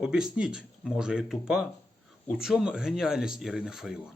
Об'ясніть, може, і тупа, у чому геніальність Ірини Фаріон?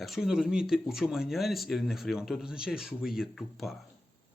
Якщо ви не розумієте, у чому геніальність Ірини Фаріон, то це означає, що ви є тупа.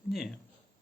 Ні.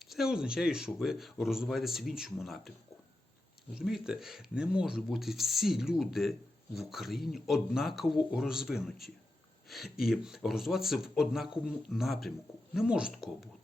Це означає, що ви розвиваєтеся в іншому напрямку. Розумієте, не можуть бути всі люди в Україні однаково розвинуті. І розвиватися в однаковому напрямку. Не може такого бути.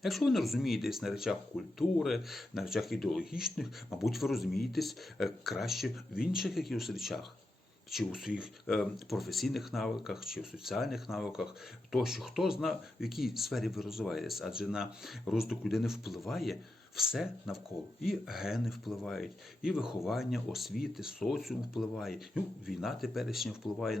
Якщо ви не розумієтесь на речах культури, на речах ідеологічних, мабуть, ви розумієтесь е, краще в інших якихось речах, чи у своїх е, професійних навиках, чи у соціальних навиках, тощо хто знає, в якій сфері ви розвиваєтесь, адже на розвиток людини впливає все навколо. І гени впливають, і виховання, освіти, соціум впливає. Ну, війна теперішня впливає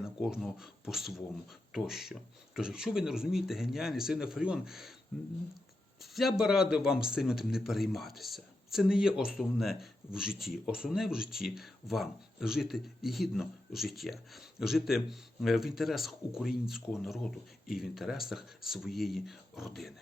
на кожного по-своєму тощо. Тож, якщо ви не розумієте геніальність Ірини Фаріон, я би радив вам сильно тим не перейматися. Це не є основне в житті. Основне в житті вам жити гідно життя, жити е, в інтересах українського народу і в інтересах своєї родини.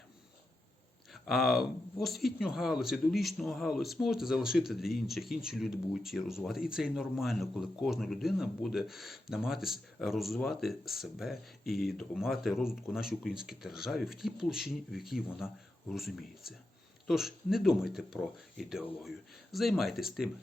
А освітню галузь, ідеологічну галузь можете залишити для інших, інші люди будуть її розвивати. І це і нормально, коли кожна людина буде намагатись розвивати себе і допомагати розвитку нашій українській державі в тій площині, в якій вона розуміється. Тож не думайте про ідеологію, займайтесь тим,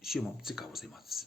чим вам цікаво займатися.